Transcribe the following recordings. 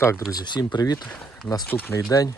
Так, друзі, всім привіт. Наступний день.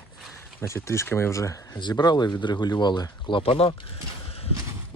Значить, трішки ми вже зібрали, відрегулювали клапана.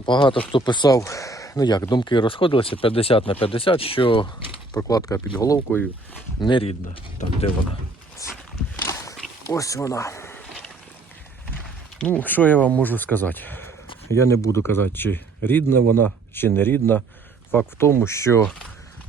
Багато хто писав, ну як, думки розходилися 50 на 50, що прокладка під головкою не рідна. Так, де вона? Ось вона. Ну, що я вам можу сказати? Я не буду казати, чи рідна вона, чи не рідна. Факт в тому, що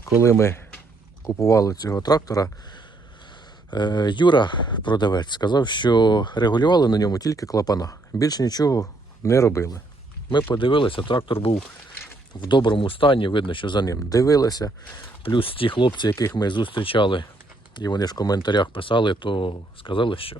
коли ми купували цього трактора, Юра, продавець, сказав, що регулювали на ньому тільки клапана. Більше нічого не робили. Ми подивилися, трактор був в доброму стані, видно, що за ним дивилися. Плюс ті хлопці, яких ми зустрічали, і вони ж в коментарях писали, то сказали, що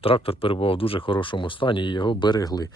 трактор перебував в дуже хорошому стані і його берегли.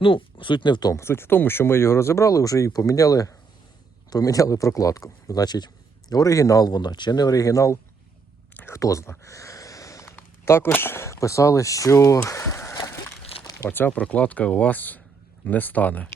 Ну, суть не в тому. Суть в тому, що ми його розібрали вже і поміняли, поміняли прокладку. Значить, оригінал вона чи не оригінал, хто знає. Також писали, що оця прокладка у вас не стане.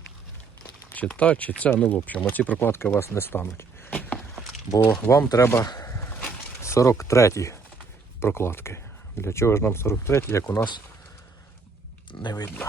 Чи та, чи ця, ну в общем, оці прокладки у вас не стануть. Бо вам треба 43 прокладки. Для чого ж нам 43, як у нас не видно.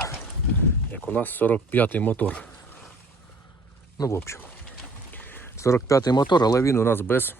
Як у нас 45-й мотор. Ну, в общем. 45-й мотор, але він у нас без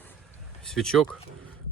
свічок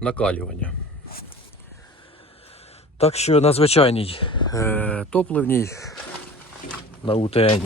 накалювання. Так що на звичайній е, топливній на УТН.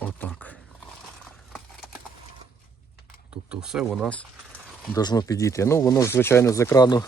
Отак. Тобто все у нас должно підійти. Ну, воно ж, звичайно, з екрану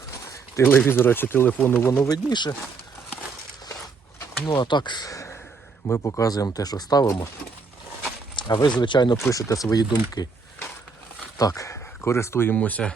телевізора чи телефону воно видніше. Ну, а так ми показуємо те, що ставимо. А ви, звичайно, пишете свої думки. Так, користуємося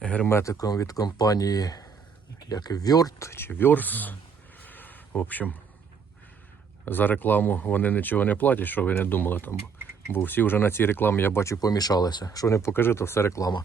герметиком від компанії як Word чи Wors. В общем, за рекламу вони нічого не платять, що ви не думали там. Бо всі вже на цій рекламі, я бачу, помішалися. Що не покажи, то все реклама.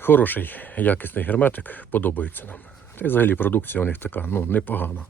Хороший, якісний герметик, подобається нам. Та й взагалі продукція у них така, ну, непогана.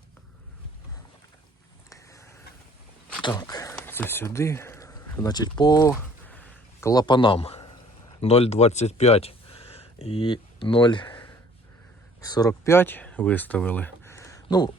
Так, це сюди. Значить, по клапанам 0,25 і 0,45 виставили. Ну,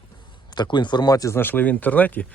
таку інформацію знайшли в інтернеті.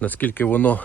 Наскільки воно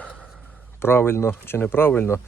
правильно чи неправильно,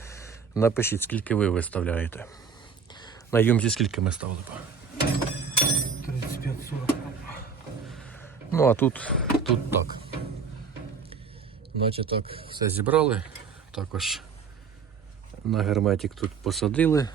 напишіть, скільки ви виставляєте. На юмзі скільки ми ставили? б? 35-40. Ну, а тут, тут так. Значить так, все зібрали. Також на герметик тут посадили.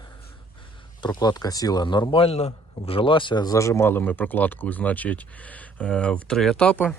Прокладка сіла нормально, вжилася. Зажимали ми прокладку, значить, е, в три етапи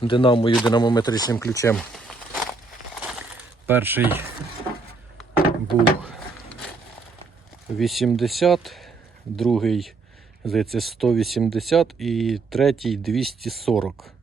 динамою динамометричним ключем. Перший був 80, другий, здається, 180 і третій 240.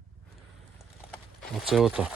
Оце отак.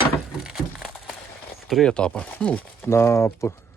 Три етапи. Ну, на,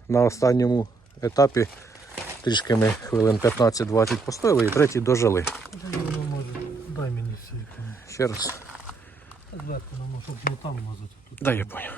на останньому етапі трішки ми хвилин 15-20 постояли і третій дожили. Дай мені яке. Ще раз. Зверху нам, щоб не там мазати. Тут. Да, я понял.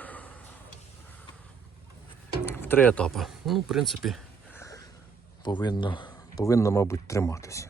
В три етапи. Ну, в принципі, повинно, повинно мабуть, триматись.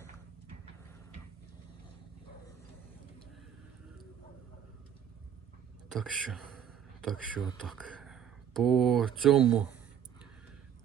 Так що, так що так. По цьому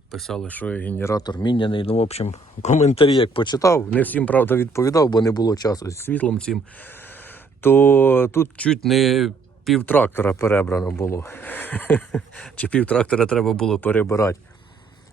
писали, що генератор міняний. Ну, в общем, коментарі як почитав, не всім правда відповідав, бо не було часу з світлом цим. То тут чуть не пів трактора перебрано було. Чи пів трактора треба було перебирати.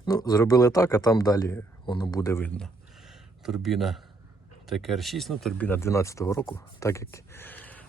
Ну, зробили так, а там далі воно буде видно. Турбіна ТКР-6, ну турбіна 12-го року, так як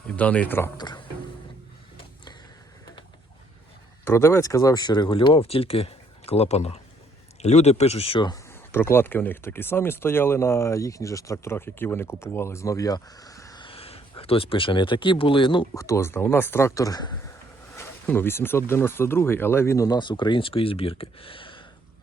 і даний трактор. Продавець сказав, що регулював тільки клапана. Люди пишуть, що прокладки у них такі самі стояли на їхніх же тракторах, які вони купували з нов'я. Хтось пише, не такі були. Ну, хто знає. У нас трактор ну, 892, але він у нас української збірки.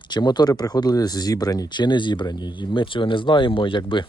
Чи мотори приходили зібрані, чи не зібрані. Ми цього не знаємо, якби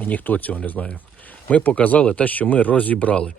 ніхто цього не знає. Ми показали те, що ми розібрали.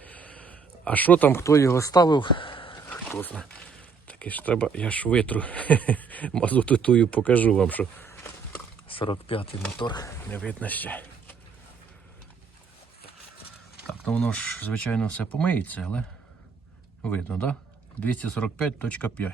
А що там, хто його ставив, знає. Тільки ж треба, я ж витру. Мазуту тую покажу вам, що 45-й мотор не видно ще. Так, ну воно ж, звичайно, все помиється, але видно, так? Да? 245.5.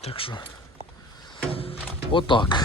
Так що. Отак.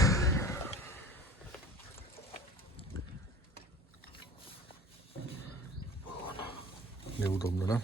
Неудобно, да?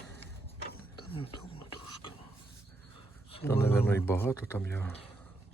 Неудобно трошки. Та, мабуть, і багато там його.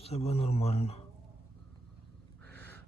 Себе нормально.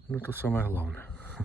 Ну то саме головне.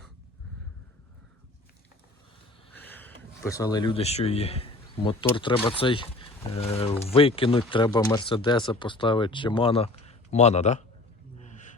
Писали люди, що і мотор треба цей е, викинути, треба Мерседеса поставити чи Мана. Мана, да?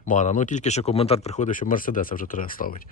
Мана. Ну тільки що коментар приходив, що Мерседеса вже треба ставити.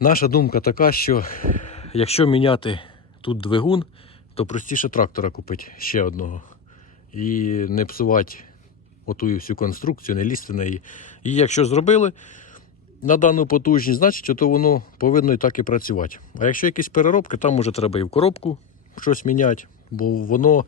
Наша думка така, що якщо міняти тут двигун, то простіше трактора купити ще одного. І не псувати оту всю конструкцію, не лізти на її. І якщо зробили, на дану потужність, значить, то воно повинно і так і працювати. А якщо якісь переробки, там може треба і в коробку щось міняти, бо воно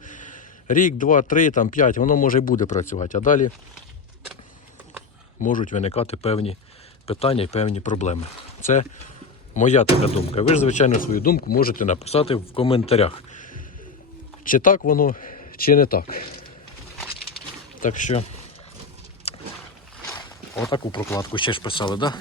рік, два, три, там, п'ять, воно може і буде працювати. А далі можуть виникати певні питання і певні проблеми. Це моя така думка. Ви ж, звичайно, свою думку можете написати в коментарях. Чи так воно, чи не так. Так що. Отаку прокладку ще ж писали, так? Да?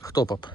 Хто пап?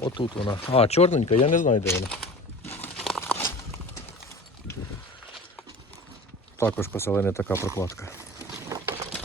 Отут вона. А, чорненька, я не знаю, де вона. Також писали не така прокладка.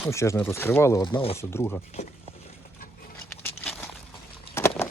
Ну, ще ж не розкривали, одна, ось друга.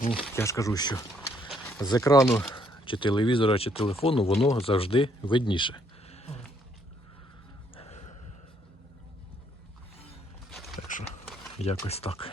Ну, я ж кажу, що з екрану чи телевізора, чи телефону воно завжди видніше. Так що якось так.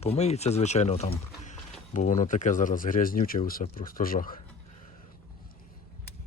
Помиється, звичайно, там, бо воно таке зараз грязнюче, усе просто жах.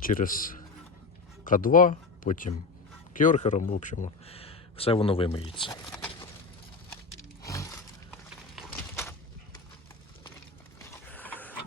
Через К2, потім кьорхером, в общем, все воно вимиється.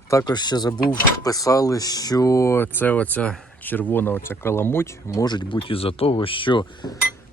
Також ще забув, писали, що це оця червона оця каламуть може бути із-за того, що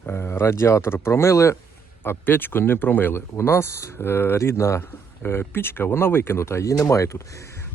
Е, радіатор промили, а печку не промили. У нас е, рідна е, пічка, вона викинута, її немає тут.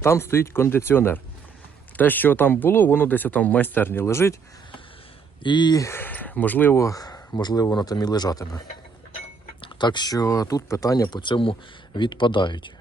Там стоїть кондиціонер. Те, що там було, воно десь там в майстерні лежить. І можливо, можливо, воно там і лежатиме. Так що тут питання по цьому відпадають.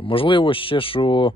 Можливо, ще що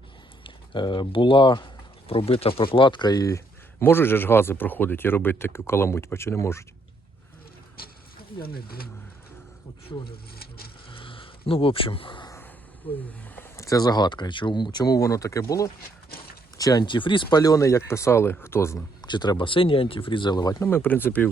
була пробита прокладка і можуть же ж гази проходити і робити таку каламуть, чи не можуть. Я не думаю. От чого не буду? Ну, в общем, це загадка. Чому, чому воно таке було? Чи антифріз пальоний, як писали, хто знає. Чи треба синій антифріз заливати. Ну, ми, в принципі,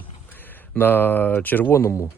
на червоному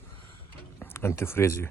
антифризі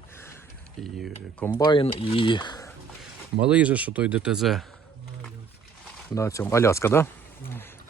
і комбайн, і малий же, що той ДТЗ на цьому. Аляска? Да?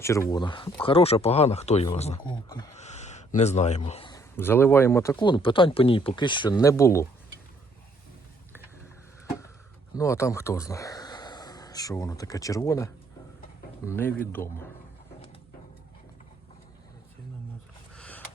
Червона. Хороша, погана, хто його знає. Не знаємо. Заливаємо таку, ну питань по ній поки що не було. Ну, а там хто знає, що воно таке червоне, невідомо.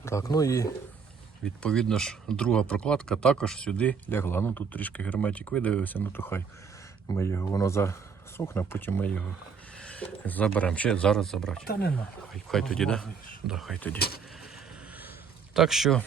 Так, ну і відповідно ж друга прокладка також сюди лягла. Ну тут трішки герметик видавився, ну то хай ми його воно засохне, потім ми його заберемо. Чи зараз забрати. Та не надо. Хай, хай тоді, да? Да, хай тоді. Так що,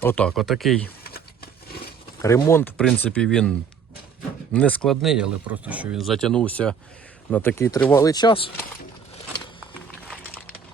отак, отакий ремонт, в принципі, він не складний, але просто що він затягнувся на такий тривалий час.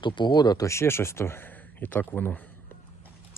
То погода, то ще щось, то і так воно.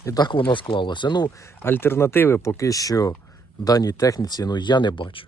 І так воно склалося. Ну, альтернативи поки що даній техніці ну, я не бачу.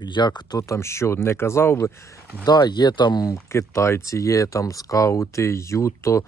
Як хто там що не казав би, да, є там китайці, є там скаути, юто,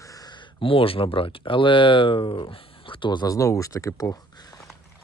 можна брати. Але хто знає, знову ж таки по,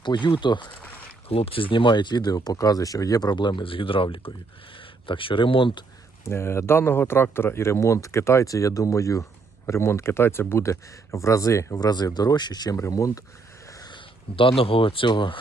по юто хлопці знімають відео, показують, що є проблеми з гідравлікою. Так що ремонт е, даного трактора і ремонт китайця, я думаю, ремонт китайця буде в рази, в рази дорожче, ніж ремонт даного цього,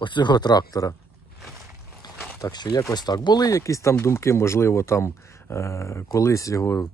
оцього трактора. Так що якось так. Були якісь там думки, можливо, там е, колись його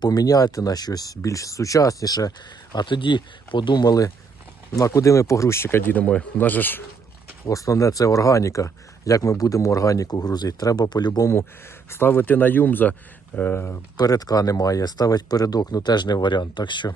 поміняти на щось більш сучасніше. А тоді подумали, на куди ми погрузчика дінемо. У нас ж основне це органіка. Як ми будемо органіку грузити? Треба по-любому ставити на юмза. Е, передка немає, ставити передок, ну теж не варіант. Так що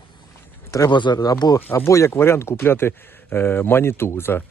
треба або, або як варіант купляти е, маніту за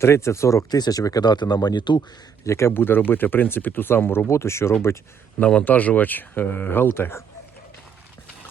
30-40 тисяч викидати на маніту, яке буде робити в принципі ту саму роботу, що робить навантажувач е, Галтех.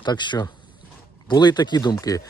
Так що були й такі думки.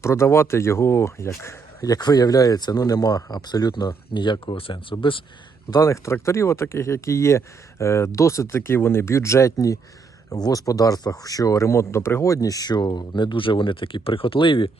Продавати його, як, як виявляється, ну нема абсолютно ніякого сенсу. Без даних тракторів, таких, які є, е, досить таки вони бюджетні в господарствах, що ремонтно пригодні, що не дуже вони такі прихотливі.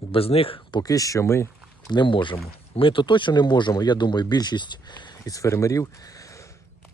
Без них поки що ми не можемо. Ми то точно не можемо. Я думаю, більшість із фермерів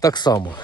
так само.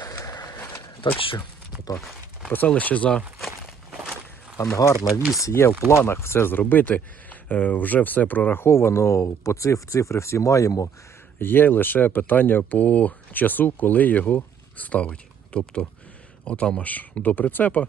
Так що, отак. Писали ще за ангар, навіс, є в планах все зробити. Е, Вже все прораховано, по циф, цифри всі маємо. Є лише питання по часу, коли його ставить. Тобто, отам аж до прицепа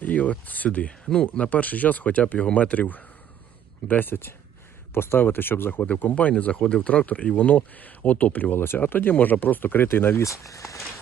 і от сюди. Ну, на перший час хоча б його метрів 10 поставити, щоб заходив комбайн, і заходив трактор, і воно отоплювалося. А тоді можна просто критий навіс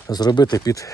зробити під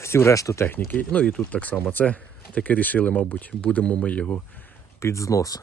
всю решту техніки. Ну і тут так само. Це таки рішили, мабуть, будемо ми його під знос.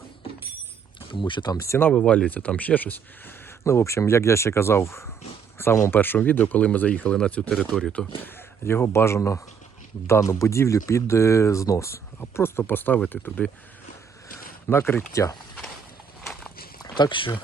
Тому що там стіна вивалюється, там ще щось. Ну, в общем, як я ще казав в самому першому відео, коли ми заїхали на цю територію, то його бажано дану будівлю під е, знос, а просто поставити туди накриття. Так що,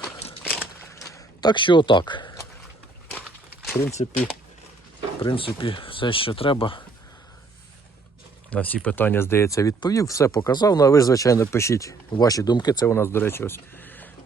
так що отак. В принципі, в принципі, все, що треба. На всі питання, здається, відповів, все показав. Ну, а ви звичайно, пишіть ваші думки. Це у нас, до речі, ось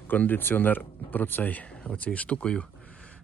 кондиціонер про цей, оцією штукою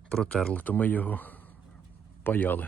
протерло, то ми його паяли.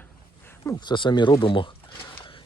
Ну, все самі робимо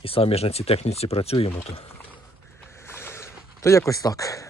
і самі ж на цій техніці працюємо, то, то якось так.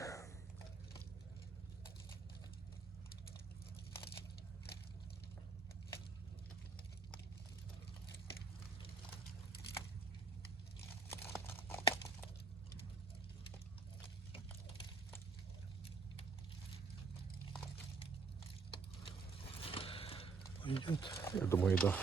Пойдет. Я думаю, да.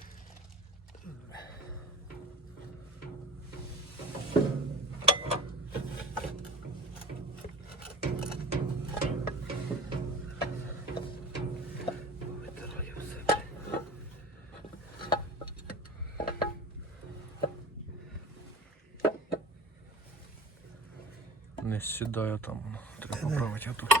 Не сідає там. Треба поправити отут.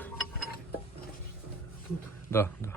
Тут. Да, да.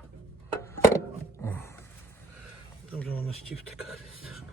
Там же вона штифтика хрестишка.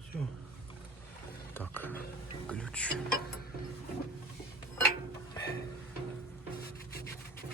Все. Так, ключ.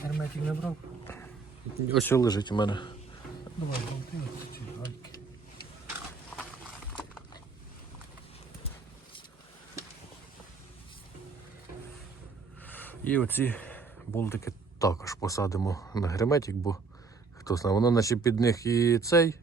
Герметик не брав? Ось лежить у мене. Давай, болти І оці болтики також посадимо на герметик, бо хто знає, воно наче під них і цей,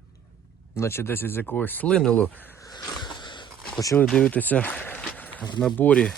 наче десь із якогось слинило. Почали дивитися в наборі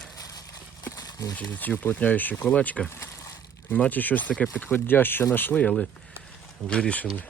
ці уплотняючі колечка. Наче щось таке підходяще знайшли, але вирішили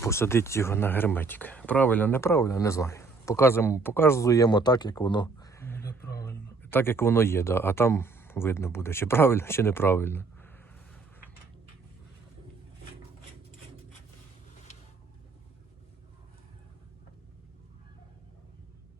посадити його на герметик. Правильно, неправильно, не знаю. Показуємо, показуємо так, як воно Буде правильно. так як воно є, да. а там видно буде, чи правильно, чи неправильно.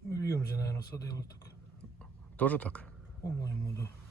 В Юмзі, наверное, садили так. Тоже так? По-моєму, да.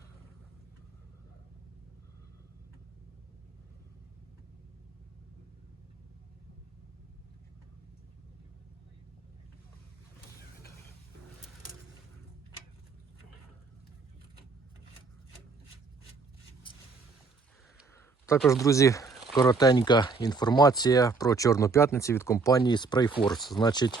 Також, друзі, коротенька інформація про Чорну п'ятницю від компанії Sprayforce. Значить,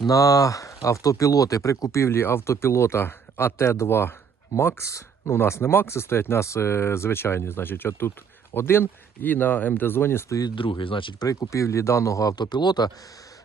На автопілоти при купівлі автопілота АТ2 Max. Ну, у нас не Макси стоять, у нас е, звичайні. Значить, от тут один і на МД-зоні стоїть другий. Значить, при купівлі даного автопілота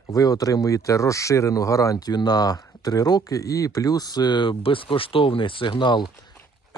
ви отримуєте розширену гарантію на 3 роки і плюс е, безкоштовний сигнал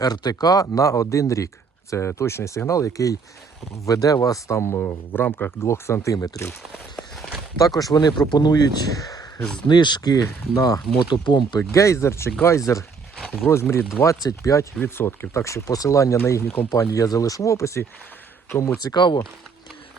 РТК на один рік. Це точний сигнал, який веде вас там е, в рамках 2 см. Також вони пропонують знижки на мотопомпи Гейзер чи Гайзер в розмірі 25%. Так що посилання на їхню компанію я залишу в описі. Кому цікаво,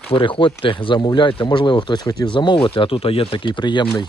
переходьте, замовляйте. Можливо, хтось хотів замовити, а тут є такий приємний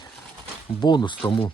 бонус, тому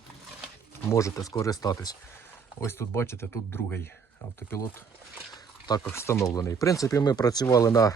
можете скористатись. Ось тут бачите, тут другий автопілот також встановлений. В принципі, ми працювали на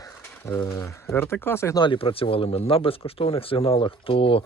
е, РТК сигналі, працювали ми на безкоштовних сигналах, то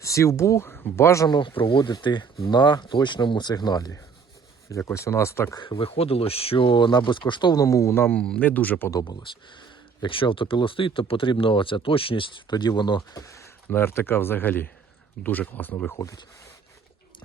сівбу бажано проводити на точному сигналі. Якось у нас так виходило, що на безкоштовному нам не дуже подобалось. Якщо автопілот стоїть, то потрібна ця точність, тоді воно на РТК взагалі дуже класно виходить.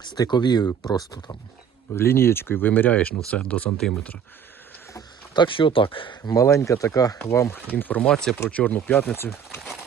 Стикові просто там лінієчкою виміряєш ну все до сантиметра. Так що так, маленька така вам інформація про Чорну п'ятницю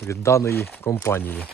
від даної компанії.